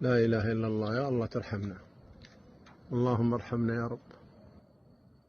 لا إله إلا الله يا الله ترحمنا. اللهم ارحمنا يا رب.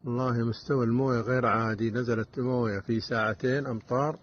والله مستوى الموية غير عادي نزلت موية في ساعتين أمطار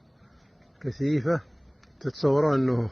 كثيفة تتصورون أنه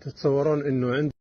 تتصورون أنه عند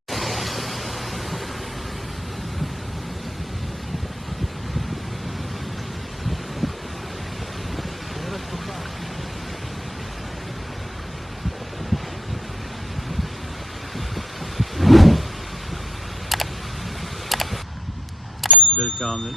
بالكامل.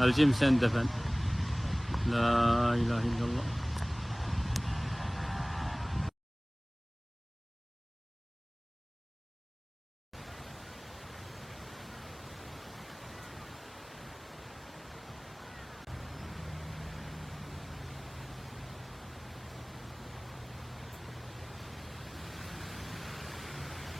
الجيم سندفن لا إله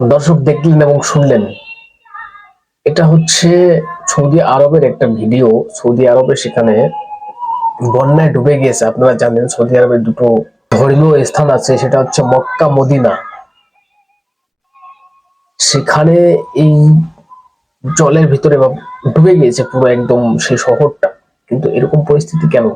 দর্শক দেখলেন এবং শুনলেন। এটা হচ্ছে সৌদি আরবের একটা ভিডিও। সৌদি আরবে সেখানে বন্যায় ডুবে গিয়েছে। আপনারা জানেন, সৌদি আরবের দুটো ধর্মীয় স্থান আছে, সেটা হচ্ছে মক্কা, মদিনা। সেখানে এই জলের ভিতরে বা ডুবে গিয়েছে পুরো একদম সেই শহরটা। কিন্তু এরকম পরিস্থিতি কেন?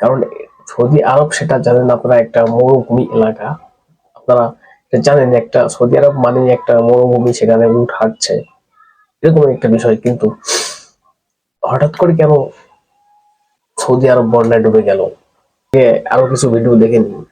কারণ সৌদি আরব সেটা জানেন আপনারা, একটা মরুভূমি এলাকা। আপনারা জানেন একটা সৌদি আরব মানে একটা মরুভূমি সেখানে উঠ হাঁটছে। এরকম একটা বিষয়, কিন্তু হঠাৎ করে কেন সৌদি আরব বন্যায় ডুবে গেল? আরও কিছু ভিডিও দেখে নিন।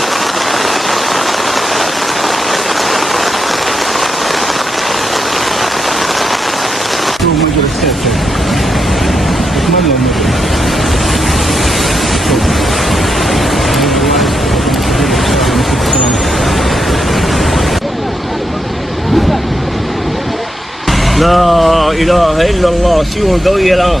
لا إله إلا الله سيون قوي لا.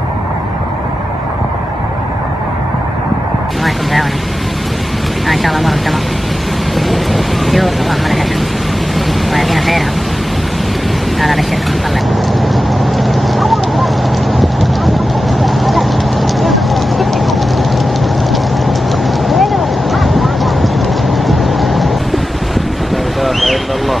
الله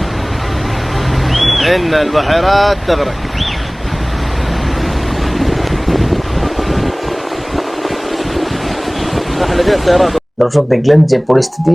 إن البحيرات تغرق أحلى شيء السيارات দর্শক দেখলেন যে পরিস্থিতি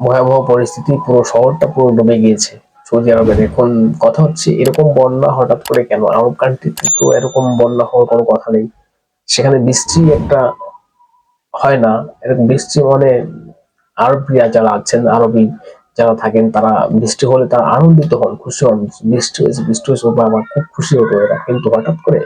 ভয়াবহ পরিস্থিতি পুরো শহরটা পুরো ডুবে গিয়েছে সৌদি আরবের এখন কথা হচ্ছে এরকম বন্যা হঠাৎ করে কেন আরব কান্ট্রিতে তো এরকম বন্যা হওয়ার কোনো কথা নেই সেখানে বৃষ্টি একটা হয় না এরকম বৃষ্টি মানে আরবিরা যারা আছেন আরবি যারা থাকেন, তারা বৃষ্টি হলে তারা আনন্দিত হন, খুশি হন। বৃষ্টি হয়েছে বৃষ্টি হয়েছে আমার খুব খুশি হতো এরা। কিন্তু হঠাৎ করে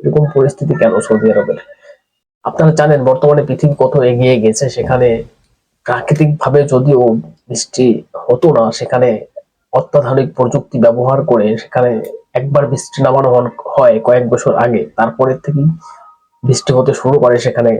এরকম পরিস্থিতি কেন সৌদি আরবের? আপনারা জানেন, বর্তমানে পৃথিবী কত এগিয়ে গেছে, সেখানে প্রাকৃতিক ভাবে যদিও বৃষ্টি হতো না, সেখানে অত্যাধুনিক প্রযুক্তি ব্যবহার করে সেখানে একবার বৃষ্টি নামানো হয় কয়েক বছর আগে, তারপরে থেকেই বৃষ্টি হতে শুরু করে সেখানে।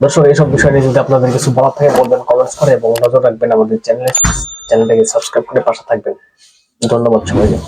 দর্শক, এইসব বিষয় নিয়ে যদি আপনাদের কিছু বলার থাকে, বলবেন কমেন্টস করে এবং নজর রাখবেন আমাদের চ্যানেলে চ্যানেলটাকে সাবস্ক্রাইব করে পাশে থাকবেন। ধন্যবাদ সবাইকে।